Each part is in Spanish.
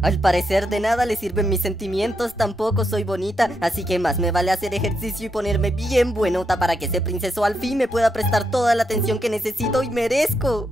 Al parecer de nada le sirven mis sentimientos, tampoco soy bonita, así que más me vale hacer ejercicio y ponerme bien buenota para que ese princeso al fin me pueda prestar toda la atención que necesito y merezco.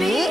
¿Eh?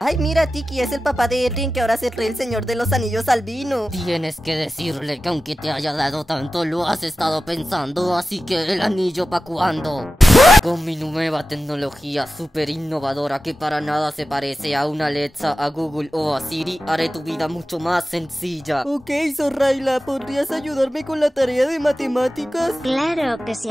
Ay, mira, Tiki, es el papá de Edwin que ahora se cree el señor de los anillos albino. Tienes que decirle que aunque te haya dado tanto, lo has estado pensando, así que el anillo pa' cuando. Con mi nueva tecnología super innovadora que para nada se parece a una Alexa, a Google o a Siri, haré tu vida mucho más sencilla. Ok, Zorraila, ¿podrías ayudarme con la tarea de matemáticas? Claro que sí,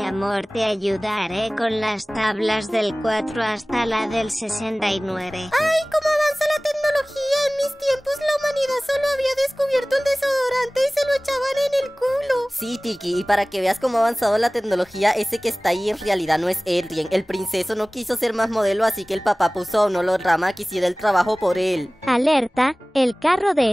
amor, te ayudaré con las tablas del 4 hasta la del 69. ¡Ay, cómo avanza la tecnología! En mis tiempos la humanidad solo había descubierto el desodorante y lo echaban en el culo. Sí, Tiki, y para que veas cómo ha avanzado la tecnología, ese que está ahí en realidad no es Adrien. El princeso no quiso ser más modelo, así que el papá puso a un holograma que hiciera el trabajo por él. Alerta, el carro de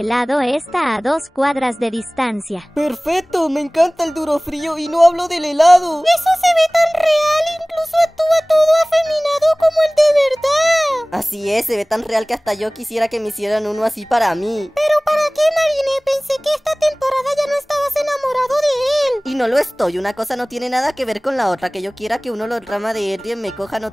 helado está a dos cuadras de distancia. Perfecto, me encanta el duro frío y no hablo del helado. Eso se ve tan real, incluso actúa todo afeminado como el de verdad. Así es, se ve tan real que hasta yo quisiera que me hicieran uno así para mí. Pero ¿para qué, Marine? Pensé que esta temporada ya no estabas enamorado de él. Y no lo estoy, una cosa no tiene nada que ver con la otra. Que yo quiera que un holograma de Adrien me coja no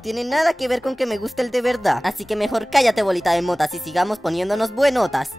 tiene nada que ver con que me guste el de verdad. Así que mejor cállate, bolita de motas, y sigamos poniéndonos buenotas.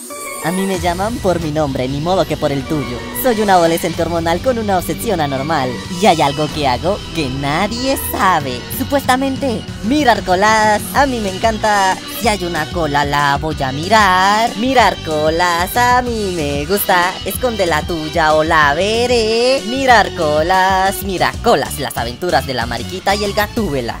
A mí me llaman por mi nombre, ni modo que por el tuyo. Soy un adolescente hormonal con una obsesión anormal. Y hay algo que hago que nadie sabe. Supuestamente, mirar colas. A mí me encanta. Si hay una cola, la voy a mirar. Mirar colas, a mí me gusta. Esconde la tuya o la veré. Mirar colas, mira colas. Las aventuras de la mariquita y el gatúbela.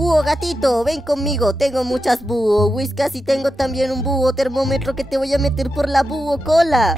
Búho gatito, ven conmigo, tengo muchas búho whiskas y tengo también un búho termómetro que te voy a meter por la búho cola.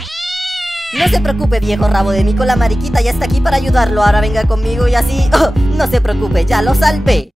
No se preocupe viejo rabo de mi cola mariquita ya está aquí para ayudarlo, ahora venga conmigo y así... ¡Oh! no se preocupe, ya lo salvé.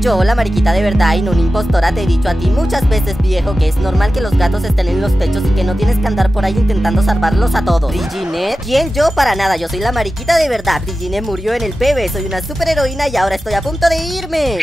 Yo, la mariquita de verdad y no una impostora, te he dicho a ti muchas veces, viejo, que es normal que los gatos estén en los pechos y que no tienes que andar por ahí intentando salvarlos a todos. Brigitte, ¿quién yo? Para nada, yo soy la mariquita de verdad. Brigitte murió en el PB, soy una superheroína y ahora estoy a punto de irme.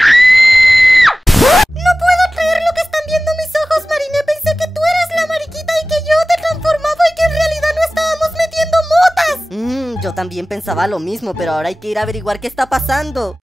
Yo también pensaba lo mismo, pero ahora hay que ir a averiguar qué está pasando.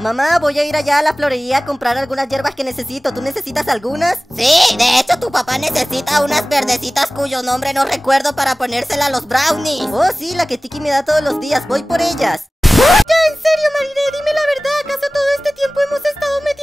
Mamá, voy a ir allá a la florería a comprar algunas hierbas que necesito. ¿Tú necesitas algunas? Sí, de hecho tu papá necesita unas verdecitas cuyo nombre no recuerdo para ponérsela a los brownies. Oh, sí, la que Tiki me da todos los días. Voy por ellas. Ya, en serio, Marine, dime la verdad. ¿Acaso todo este tiempo hemos estado metiendo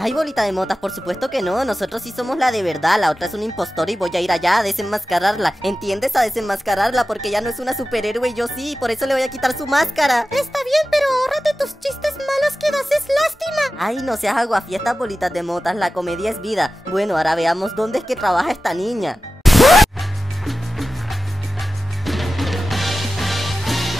Ay, bolita de motas, por supuesto que no. Nosotros sí somos la de verdad. La otra es una impostora y voy a ir allá a desenmascararla. ¿Entiendes? A desenmascararla porque ella no es una superhéroe y yo sí. Por eso le voy a quitar su máscara. Está bien, pero ahórrate tus chistes malos que das es lástima. Ay, no seas aguafiestas, bolitas de motas. La comedia es vida. Bueno, ahora veamos dónde es que trabaja esta niña.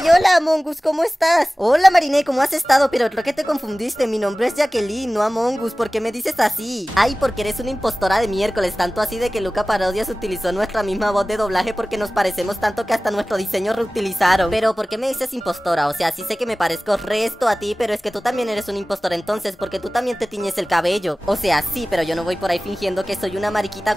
¡Hey, hola, Mongus! ¿Cómo estás? Hola, Marine, ¿cómo has estado? Pero creo que te confundiste. Mi nombre es Jacqueline, no Mongus. ¿Por qué me dices así? Ay, porque eres una impostora de miércoles. Tanto así de que Luca Parodias utilizó nuestra misma voz de doblaje porque nos parecemos tanto que hasta nuestro diseño reutilizaron. Pero, ¿por qué me dices impostora? O sea, sí sé que me parezco resto a ti, pero es que tú también eres una impostora entonces, porque tú también te tiñes el cabello. O sea, sí, pero yo no voy por ahí fingiendo que soy una mariquita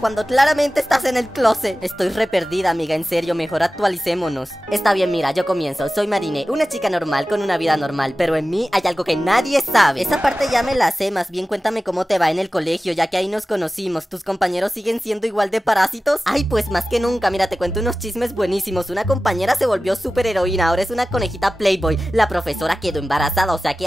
cuando claramente estás en el closet. Estoy re perdida, amiga, en serio, mejor actualicémonos. Está bien, mira, yo comienzo. Soy Marine, una chica normal con una vida normal, pero en mí hay algo que nadie sabe. Esa parte ya me la sé, más bien cuéntame cómo te va en el colegio, ya que ahí nos conocimos. ¿Tus compañeros siguen siendo igual de parásitos? Ay, pues más que nunca, mira, te cuento unos chismes buenísimos. Una compañera se volvió super heroína, ahora es una conejita Playboy. La profesora quedó embarazada, o sea que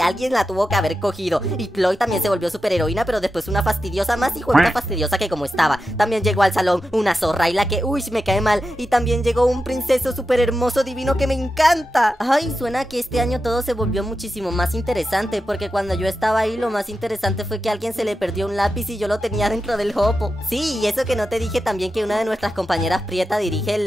alguien la tuvo que haber cogido. Y Chloe también se volvió super heroína, pero después una fastidiosa más hijo de fastidiosa que como estaba. También llegó al salón una zorra y la que, uy, me cae mal. Y también llegó un princeso super hermoso, divino que me encanta. Ay, suena que este año todo se volvió muchísimo más interesante, porque cuando yo estaba ahí lo más interesante fue que alguien se le perdió un lápiz y yo lo tenía dentro del hopo. Sí, y eso que no te dije también que una de nuestras compañeras Prieta dirige el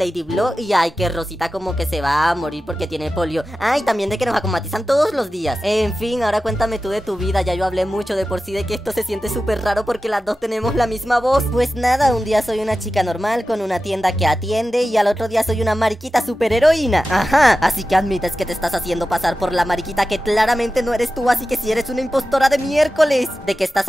Lady Blue y ay, que Rosita como que se va a morir porque tiene polio. Ay, también de que nos acomatizan todos los días. En fin, ahora cuéntame tú de tu vida, ya yo hablé mucho de por sí de que esto se siente súper raro porque las dos tenemos la misma voz. Pues nada, un día soy una chica normal con una tienda que atiende y al otro día soy una mariquita superheroína. Ajá, así que admites que te estás haciendo pasar por la mariquita que claramente no eres tú, así que si eres una impostora de miércoles. ¿De qué estás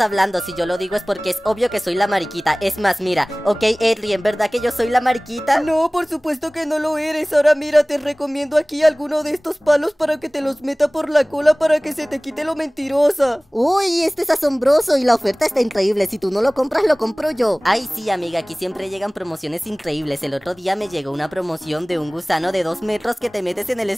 hablando? Si yo lo digo es porque es obvio que soy la mariquita. Es más, mira, ok, Edri, ¿en verdad que yo soy la mariquita? No, por supuesto que no lo eres. Ahora mira, te recomiendo aquí alguno de estos palos para que te los meta por la cola para que se te quite lo mentirosa. Uy, este es asombroso y la oferta está increíble. Si tú no lo compras, lo compro yo. Ay, sí, amiga, aquí siempre llegan promociones increíbles. El otro día me llegó una promoción de un gusano de dos metros que te metes en el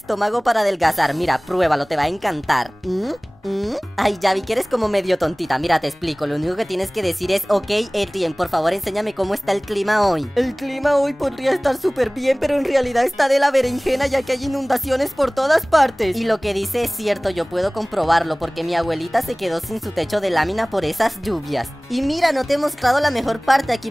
estómago para adelgazar. Mira, pruébalo, te va a encantar. ¿Mm? ¿Mm? Ay, ya vi que eres como medio tontita. Mira, te explico. Lo único que tienes que decir es, ok, Etienne, por favor, enséñame cómo está el clima hoy. El clima hoy podría estar súper bien, pero en realidad está de la berenjena ya que hay inundaciones por todas partes. Y lo que dice es cierto, yo puedo comprobarlo porque mi abuelita se quedó sin su techo de lámina por esas lluvias. Y mira, no te he mostrado la mejor parte. Aquí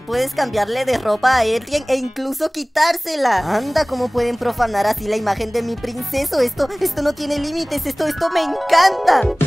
puedes cambiarle de ropa a Etienne e incluso quitársela. Anda, cómo pueden profanar así la imagen de mi princeso. Esto, esto no tiene límites. Esto, esto me encanta.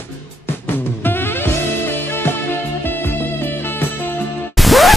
Mm.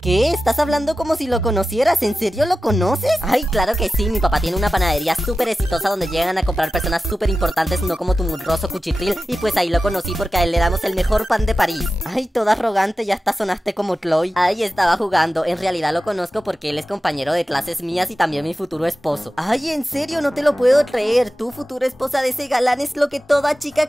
¿Qué? ¿Estás hablando como si lo conocieras? ¿En serio lo conoces? Ay, claro que sí, mi papá tiene una panadería súper exitosa donde llegan a comprar personas súper importantes, no como tu murroso cuchitril, y pues ahí lo conocí porque a él le damos el mejor pan de París. Ay, toda arrogante, ya hasta sonaste como Chloe. Ay, estaba jugando, en realidad lo conozco porque él es compañero de clases mías y también mi futuro esposo. Ay, en serio, no te lo puedo creer, tu futura esposa de ese galán es lo que toda chica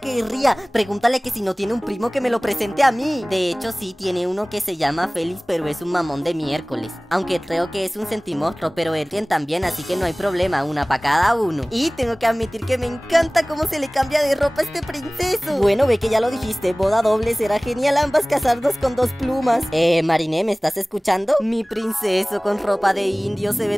querría. Pregúntale que si no tiene un primo que me lo presente a mí. De hecho, sí, tiene uno que se llama Félix, pero es un de miércoles. Aunque creo que es un sentimostro, pero Etienne también, así que no hay problema, una para cada uno. Y tengo que admitir que me encanta cómo se le cambia de ropa a este princeso. Bueno, ve que ya lo dijiste, boda doble, será genial ambas casarnos con dos plumas. Eh, Mariné, ¿me estás escuchando? Mi princeso con ropa de indio se ve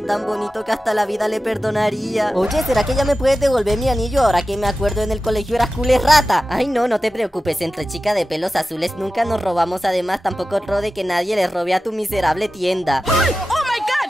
tan bonito que hasta la vida le perdonaría. Oye, ¿será que ya me puedes devolver mi anillo ahora que me acuerdo en el colegio eras culé rata? Ay, no, no te preocupes, entre chica de pelos azules nunca nos robamos, además tampoco rode que nadie le robe a tu miserable tienda.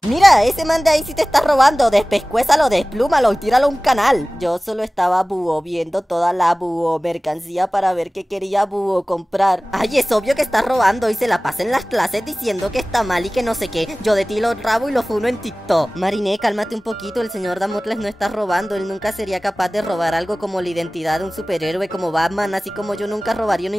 Mira, ese man de ahí sí te está robando. Despescuézalo, desplúmalo y tíralo a un canal. Yo solo estaba búho viendo toda la búho mercancía para ver qué quería búho comprar. Ay, es obvio que está robando y se la pasa en las clases diciendo que está mal y que no sé qué. Yo de ti lo rabo y lo funo en TikTok. Mariné, cálmate un poquito. El señor Damotles no está robando. Él nunca sería capaz de robar algo como la identidad de un superhéroe como Batman, así como yo nunca robaría una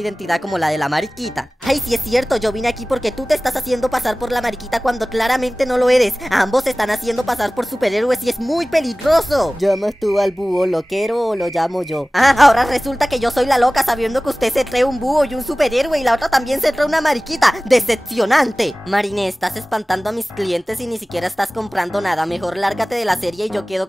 identidad como la de la mariquita. Ay, sí es cierto, yo vine aquí porque tú te estás haciendo pasar por la mariquita cuando claramente no lo eres. Ambos se están haciendo pasar por superhéroes y es muy peligroso. ¿Llamas tú al búho loquero o lo llamo yo? Ah, ahora resulta que yo soy la loca sabiendo que usted se trae un búho y un superhéroe y la otra también se trae una mariquita. ¡Decepcionante! Marine, estás espantando a mis clientes y ni siquiera estás comprando nada. Mejor lárgate de la serie y yo quedo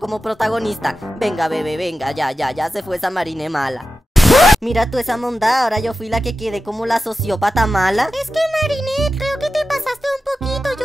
como protagonista. Venga, bebé, venga, ya, ya, ya se fue esa Marine mala. Mira tú esa mondada, ahora yo fui la que quedé como la sociópata mala. Es que Marinette, creo que te pasaste un poquito.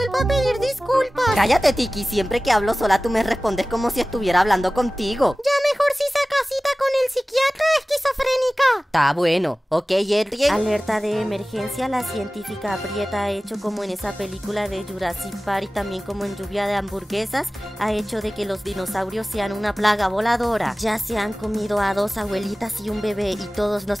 A pedir disculpas. Cállate, Tiki, siempre que hablo sola tú me respondes como si estuviera hablando contigo. Ya mejor si saca cita con el psiquiatra esquizofrénica. Está bueno, ok, Edrien. Alerta de emergencia, la científica aprieta ha hecho como en esa película de Jurassic Park y también como en Lluvia de Hamburguesas, ha hecho de que los dinosaurios sean una plaga voladora. Ya se han comido a dos abuelitas y un bebé y todos nos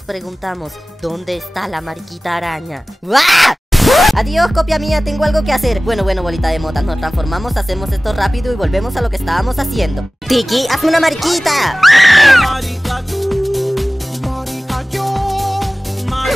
preguntamos, ¿dónde está la mariquita araña? ¡Ah! Adiós, copia mía, tengo algo que hacer. Bueno, bueno, bolita de motas, nos transformamos, hacemos esto rápido y volvemos a lo que estábamos haciendo. Tiki, hazme una mariquita.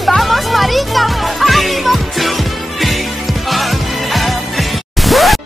¡Vamos, marica! ¡Ánimo!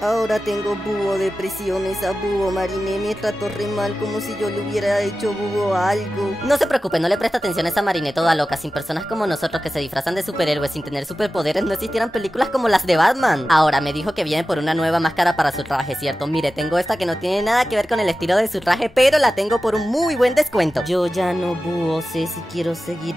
Ahora tengo búho depresiones a búho mariné me trató re mal como si yo le hubiera hecho búho algo. No se preocupe, no le presta atención a esa mariné toda loca. Sin personas como nosotros que se disfrazan de superhéroes sin tener superpoderes no existieran películas como las de Batman. Ahora me dijo que viene por una nueva máscara para su traje, ¿cierto? Mire, tengo esta que no tiene nada que ver con el estilo de su traje, pero la tengo por un muy buen descuento. Yo ya no búho sé si quiero seguir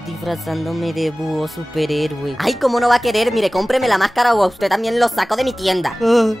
disfrazándome de búho superhéroe. Ay, ¿cómo no va a querer? Mire, cómpreme la máscara o a usted también lo saco de mi tienda. Ah,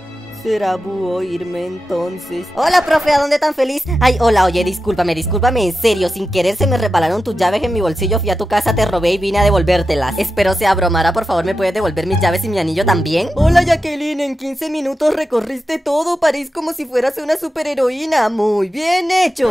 Será búho irme entonces. Hola, profe, ¿a dónde tan feliz? Ay, hola, oye, discúlpame, discúlpame, en serio, sin querer se me resbalaron tus llaves en mi bolsillo, fui a tu casa, te robé y vine a devolvértelas. Espero sea bromara, por favor, ¿me puedes devolver mis llaves y mi anillo también? Hola Jacqueline, en 15 minutos recorriste todo París como si fueras una superheroína. Muy bien hecho.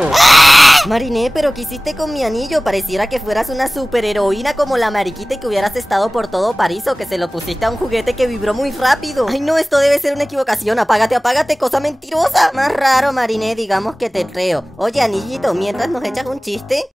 Mariné, pero ¿qué hiciste con mi anillo? Pareciera que fueras una superheroína como la mariquita y que hubieras estado por todo París o que se lo pusiste a un juguete que vibró muy rápido. Ay, no, esto debe ser una equivocación. Apágate, apágate, cosa mentirosa. Más raro, Mariné, digamos que te creo. Oye, anillito, mientras nos echas un chiste.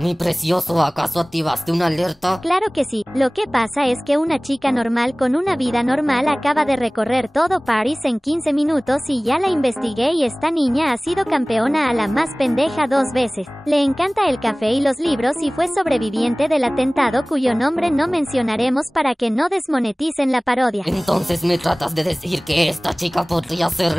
Mi precioso, ¿acaso activaste una alerta? Claro que sí. Lo que pasa es que una chica normal con una vida normal acaba de recorrer todo París en 15 minutos y ya la investigué y esta niña ha sido campeona a la más pendeja dos veces. Le encanta el café y los libros y fue sobreviviente del atentado cuyo nombre no mencionaremos para que no desmoneticen la parodia. Entonces me tratas de decir que esta chica podría ser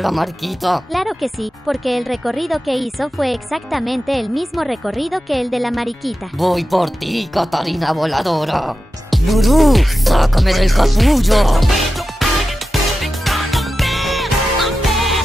la marquita. Claro que sí, porque el recorrido que hizo fue exactamente el mismo recorrido que el de la mariquita. Voy por ti, Catarina Voladora. Nuru, sácame del capullo.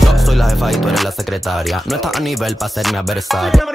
Yo soy la jefa y tú eres la secretaria. No estás a nivel para ser mi adversario.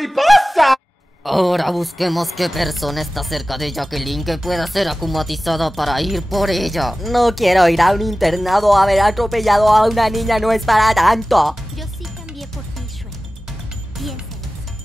Ahora busquemos qué persona está cerca de Jacqueline que pueda ser acumatizada para ir por ella. No quiero ir a un internado. Haber atropellado a una niña no es para tanto. Yo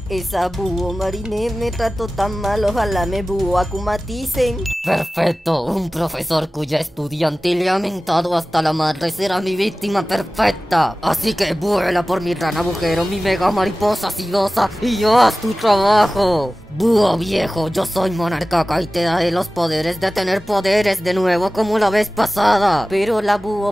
Esa búho mariné me trató tan mal, ojalá me búho acumaticen. Perfecto, un profesor cuya estudiante le ha mentado hasta la madre será mi víctima perfecta. Así que vuela por mi gran agujero, mi mega mariposa sidosa, y yo haz tu trabajo. Búho viejo, yo soy monarcaca y te daré los poderes de tener poderes de nuevo como la vez pasada. Pero la búho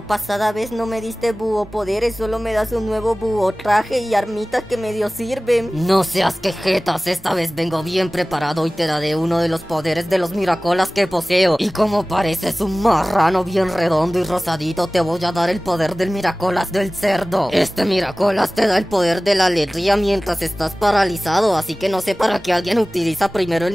pasada vez no me diste búho poderes, solo me das un nuevo búho traje y armitas que medio sirven. No seas quejetas, esta vez vengo bien preparado y te daré uno de los poderes de los miracolas que poseo. Y como pareces un marrano bien redondo y rosadito, te voy a dar el poder del miracolas del cerdo. Este miracolas te da el poder de la alegría mientras estás paralizado, así que no sé para qué alguien utiliza primero el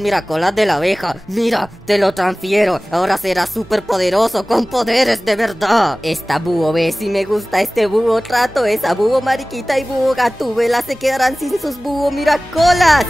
miracolas de la abeja. Mira, te lo transfiero, ahora serás súper poderoso con poderes de verdad. Esta búho ve si me gusta este búho trato, esa búho mariquita y búho gatúbela se quedarán sin sus búho miracolas.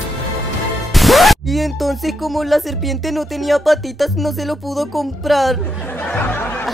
Y entonces como la serpiente no tenía patitas no se lo pudo comprar.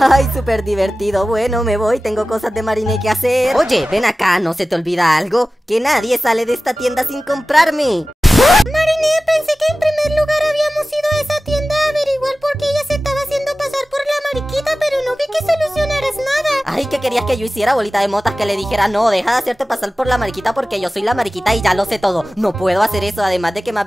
Ay, súper divertido. Bueno, me voy, tengo cosas de mariné que hacer. Oye, ven acá, ¿no se te olvida algo? Que nadie sale de esta tienda sin comprarme. Mariné, pensé que en primer lugar habíamos ido a esa tienda a averiguar por qué ella se estaba haciendo pasar por la mariquita, pero no vi que solucionaras nada. Ay, ¿qué querías que yo hiciera, bolita de motas? Que le dijera, no, deja de hacerte pasar por la mariquita porque yo soy la mariquita y ya lo sé todo. No puedo hacer eso, además de que más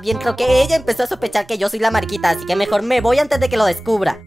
bien creo que ella empezó a sospechar que yo soy la mariquita, así que mejor me voy antes de que lo descubra.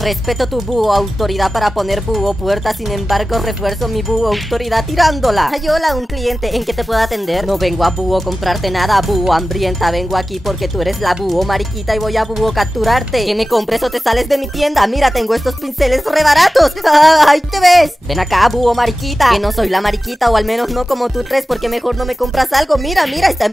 Respeto tu búho autoridad para poner búho puerta, sin embargo refuerzo mi búho autoridad tirándola. Ay, hola, un cliente, ¿en qué te puedo atender? No vengo a búho comprarte nada, búho hambrienta, vengo aquí porque tú eres la búho mariquita y voy a búho capturarte. Que me compres o te sales de mi tienda, mira, tengo estos pinceles re baratos. ¡Ay, te ves! Ven acá, búho mariquita, que no soy la mariquita o al menos no como tú crees porque mejor no me compras algo, mira, mira, está en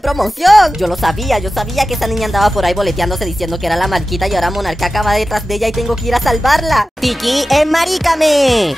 promoción. Yo lo sabía, yo sabía que esa niña andaba por ahí boleteándose diciendo que era la mariquita y ahora Monarca acaba detrás de ella y tengo que ir a salvarla. Tiki, enmarícame.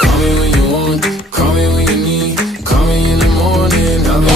Call me when you want, call me when you need, call me in the morning. I'll be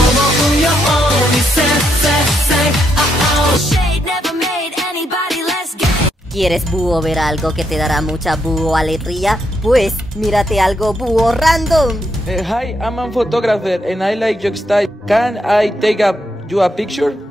¿Quieres búho ver algo que te dará mucha búho alegría? Pues mírate algo búho random. Uh, hi, I'm a photographer and I like your style. Can I take a, you a picture?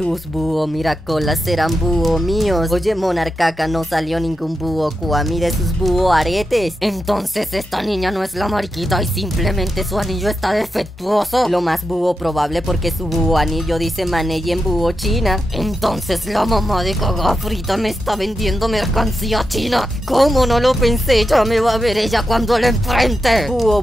Tus búho miracolas serán búho míos. Oye, monarcaca, no salió ningún búho kuami de sus búho aretes. Entonces esta niña no es la mariquita y simplemente su anillo está defectuoso. Lo más búho probable porque su búho anillo dice Maney en búho china. Entonces la mamá de caga frita me está vendiendo mercancía china. ¿Cómo no lo pensé? Ya me va a ver ella cuando la enfrente. Búho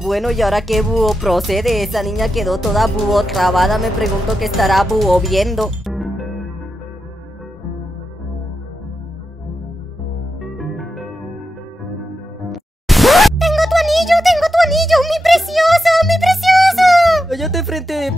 bueno, ¿y ahora qué búho procede? Esa niña quedó toda búho trabada. Me pregunto qué estará búho viendo.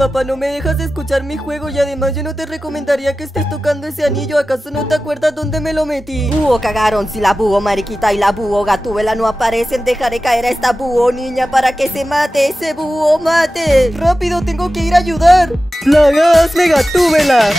Papá, no me dejas escuchar mi juego y además yo no te recomendaría que estés tocando ese anillo. ¿Acaso no te acuerdas dónde me lo metí? Búho cagaron, si la búho mariquita y la búho gatúbela no aparecen, dejaré caer a esta búho niña para que se mate, ese búho mate. ¡Rápido, tengo que ir a ayudar! ¡Plagas megatúbela!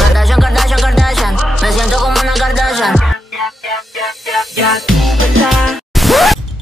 Kardashian, Kardashian, Kardashian. Me siento como una Kardashian.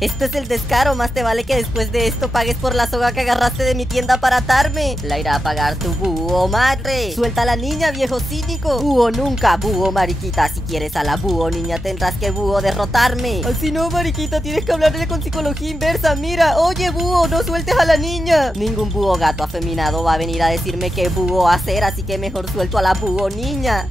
Esto es el descaro, más te vale que después de esto pagues por la soga que agarraste de mi tienda para atarme. La irá a pagar tu búho madre. Suelta a la niña, viejo cínico. Búho nunca, búho mariquita. Si quieres a la búho niña tendrás que búho derrotarme. Así no, mariquita, tienes que hablarle con psicología inversa. Mira, oye, búho, no sueltes a la niña. Ningún búho gato afeminado va a venir a decirme qué búho hacer, así que mejor suelto a la búho niña.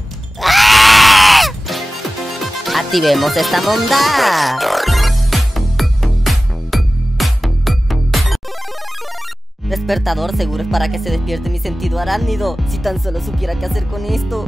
Activemos esta monda. Despertador seguro es para que se despierte mi sentido arácnido. Si tan solo supiera qué hacer con esto.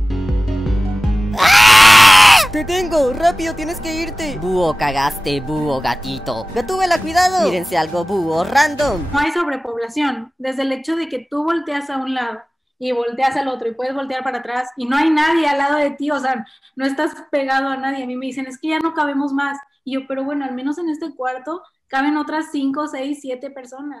¡Te tengo! ¡Rápido, tienes que irte! Búho cagaste, búho gatito. Gatúbela, cuidado. Mírense algo, búho random. No hay sobrepoblación. Desde el hecho de que tú volteas a un lado y volteas al otro y puedes voltear para atrás y no hay nadie al lado de ti, o sea, no estás pegado a nadie. A mí me dicen, es que ya no cabemos más. Y yo, pero bueno, al menos en este cuarto caben otras 5, 6, 7 personas.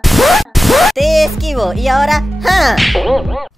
Te esquivo y ahora, ¡ja!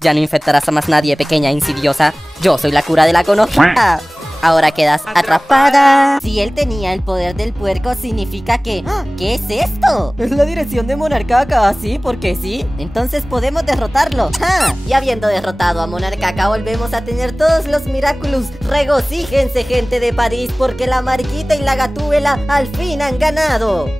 Ya no infectarás a más nadie, pequeña insidiosa. Yo soy la cura de la conocida. Ahora quedas atrapada. Si él tenía el poder del puerco, significa que... ¡Ah! ¿Qué es esto? Es la dirección de Monarcaca, ¿sí? Porque sí. Entonces podemos derrotarlo. ¡Ja! Y habiendo derrotado a Monarcaca, volvemos a tener todos los Miraculous. Regocíjense, gente de París, porque la Mariquita y la Gatúbela al fin han ganado.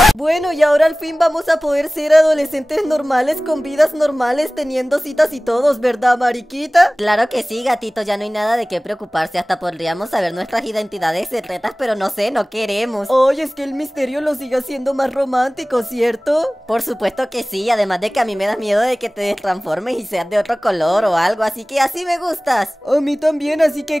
Bueno, y ahora al fin vamos a poder ser adolescentes normales con vidas normales, teniendo citas y todos, ¿verdad, Mariquita? Claro que sí, gatito, ya no hay nada de qué preocuparse, hasta podríamos saber nuestras identidades secretas, pero no sé, no queremos. Oye, es que el misterio lo sigue haciendo más romántico, ¿cierto? Por supuesto que sí, además de que a mí me da miedo de que te transformes y seas de otro color o algo, así que así me gustas. A mí también, así que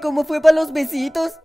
¿cómo fue para los besitos?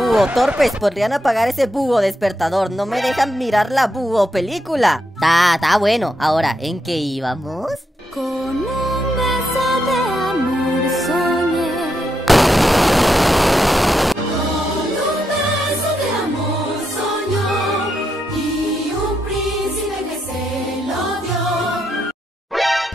Búho torpes, podrían apagar ese búho despertador. No me dejan mirar la búho película. Ta, ta bueno. Ahora, ¿en qué íbamos? Con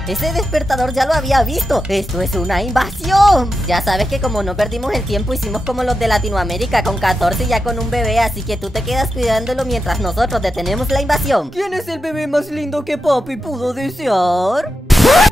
Ese despertador ya lo había visto. Esto es una invasión. Ya sabes que como no perdimos el tiempo, hicimos como los de Latinoamérica con 14 ya con un bebé. Así que tú te quedas cuidándolo mientras nosotros detenemos la invasión. ¿Quién es el bebé más lindo que papi pudo desear?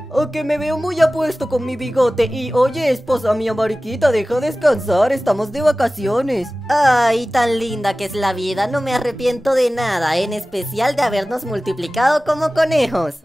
O que me veo muy apuesto con mi bigote y oye esposa mía mariquita deja descansar estamos de vacaciones Ay, tan linda que es la vida, no me arrepiento de nada, en especial de habernos multiplicado como conejos.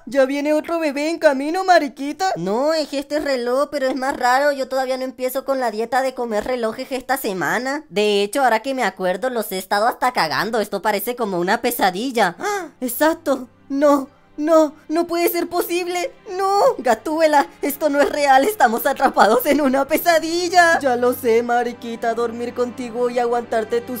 ¿Ya viene otro bebé en camino mariquita? No, es este reloj, pero es más raro, yo todavía no empiezo con la dieta de comer relojes esta semana. De hecho, ahora que me acuerdo, los he estado hasta cagando, esto parece como una pesadilla. ¡Ah! Exacto, no no, no puede ser posible. No, Gatúbela, esto no es real. Estamos atrapados en una pesadilla. Ya lo sé, mariquita. Dormir contigo y aguantarte tus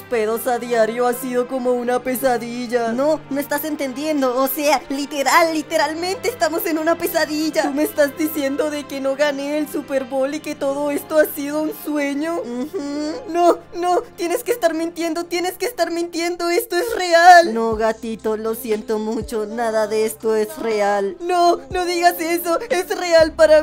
pedos a diario ha sido como una pesadilla. No, no estás entendiendo. O sea, literal, literalmente estamos en una pesadilla. ¿Tú me estás diciendo de que no gané el Super Bowl y que todo esto ha sido un sueño? Ujú. No, no, tienes que estar mintiendo, tienes que estar mintiendo. Esto es real. No, gatito, lo siento mucho. Nada de esto es real. No, no digas eso. Es real para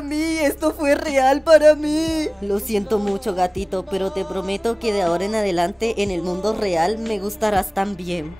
mí. Esto fue real para mí. Lo siento mucho, gatito, pero te prometo que de ahora en adelante en el mundo real me gustarás también.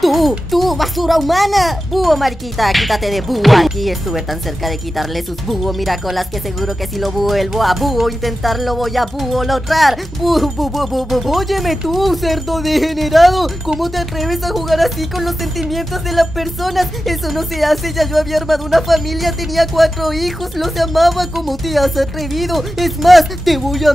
¡Tú! ¡Tú, basura humana! ¡Búho, mariquita! ¡Quítate de búho! Aquí estuve tan cerca de quitarle sus búho miracolas que seguro que si lo vuelvo a búho intentarlo voy a búho lograr. ¡Búho, búho, búho, búho! Óyeme tú, cerdo degenerado. ¿Cómo te atreves a jugar así con los sentimientos de las personas? Eso no se hace. Ya yo había armado una familia, tenía cuatro hijos, los amaba. ¿Cómo te has atrevido? Es más, te voy a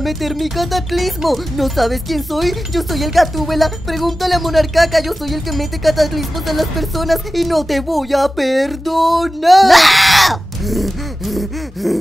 meter mi cataclismo. ¿No sabes quién soy? Yo soy el Gatúbela. Pregúntale a Monarcaca. Yo soy el que mete cataclismos a las personas y no te voy a perdonar.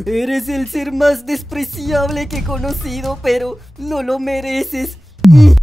Eres el ser más despreciable que he conocido, pero no lo mereces.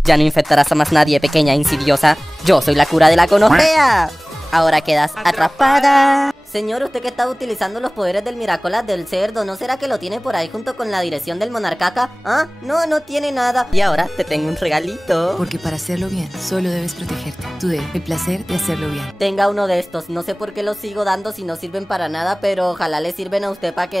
Ya no infectarás a más nadie, pequeña insidiosa. Yo soy la cura de la gonorrea. Ahora quedas atrapada. Señor, usted que está utilizando los poderes del Miracolas del cerdo, ¿no será que lo tiene por ahí junto con la dirección del monarcaca? Ah, no, no tiene nada. Y ahora te tengo un regalito. Porque para hacerlo bien, solo debes protegerte. Tú debes el placer de hacerlo bien. Tenga uno de estos. No sé por qué los sigo dando si no sirven para nada, pero ojalá le sirven a usted para que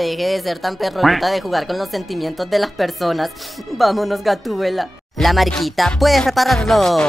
deje de ser tan perronita de jugar con los sentimientos de las personas. Vámonos, gatúbela. La mariquita, puedes repararlo.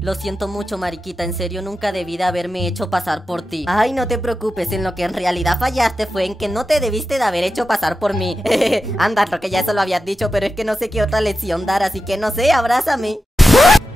Lo siento mucho, mariquita, en serio nunca debí de haberme hecho pasar por ti. Ay, no te preocupes, en lo que en realidad fallaste fue en que no te debiste de haber hecho pasar por mí. Anda, que ya eso lo habías dicho, pero es que no sé qué otra lección dar, así que no sé, abrázame.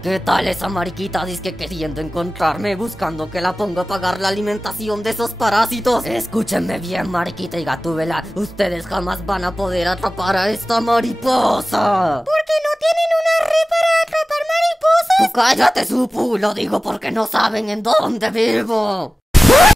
¿Qué tal esa mariquita? Dice que queriendo encontrarme, buscando que la ponga a pagar la alimentación de esos parásitos. Escúchenme bien, mariquita y gatúbela. Ustedes jamás van a poder atrapar a esta mariposa. Porque no tienen una red para atrapar mariposas. Tú cállate, Supu. Lo digo porque no saben en dónde vivo.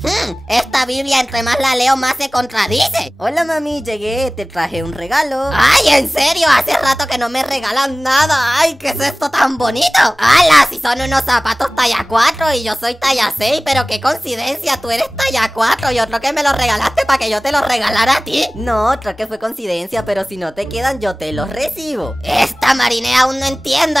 Hmm, esta Biblia entre más la leo más se contradice. Hola mami, llegué, te traje un regalo. Ay, en serio, hace rato que no me regalan nada. Ay, ¿qué es esto tan bonito? ¡Hala! Si son unos zapatos talla 4 y yo soy talla 6, pero qué coincidencia, tú eres talla 4 y otro que me los regalaste para que yo te los regalara a ti. No, otro que fue coincidencia, pero si no te quedan yo te los recibo. Esta marinera aún no entiendo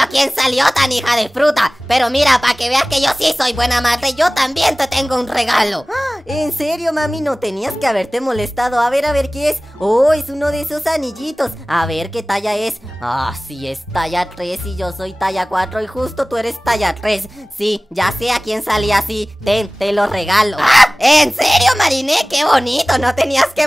a quién salió tan hija de fruta. Pero mira, para que veas que yo sí soy buena madre, yo también te tengo un regalo. ¿En serio, mami? No tenías que haberte molestado. A ver, a ver qué es. Oh, es uno de esos anillitos. A ver qué talla es. Ah, sí, es talla 3 y yo soy talla 4 y justo tú eres talla 3. Sí, ya sé a quién salía así. Ten, te lo regalo. ¡Ah! ¿En serio, Mariné? ¡Qué bonito! No tenías que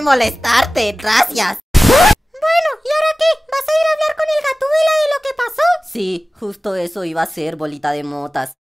molestarte. Gracias. Bueno, ¿y ahora qué? ¿Vas a ir a hablar con el gatúbela de lo que pasó? Sí, justo eso iba a ser, bolita de motas.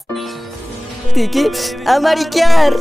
A mariquear.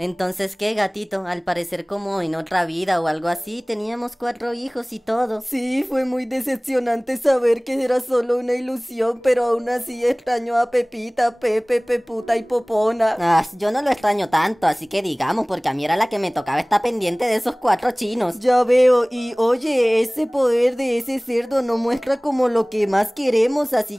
Entonces, ¿qué, gatito? Al parecer como en otra vida o algo así, teníamos cuatro hijos y todo. Sí, fue muy decepcionante saber que era solo una ilusión, pero aún así extraño a Pepita, Pepe, Peputa y Popona. Ah, yo no lo extraño tanto, así que digamos, porque a mí era la que me tocaba estar pendiente de esos cuatro chinos. Ya veo, y oye, ese poder de ese cerdo no muestra como lo que más queremos, así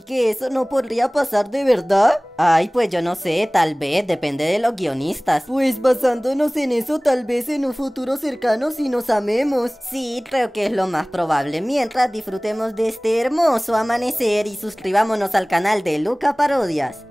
que eso no podría pasar de verdad. Ay, pues yo no sé, tal vez, depende de los guionistas. Pues basándonos en eso, tal vez en un futuro cercano si nos amemos. Sí, creo que es lo más probable. Mientras disfrutemos de este hermoso amanecer y suscribámonos al canal de Luca Parodias.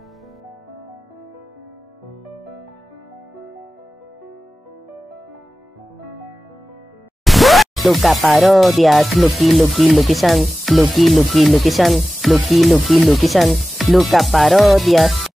Luca Parodias, Lucky Lucky Lucky Chan, Lucky Lucky Lucky Chan, Lucky Lucky Lucky Chan, Luca Parodias.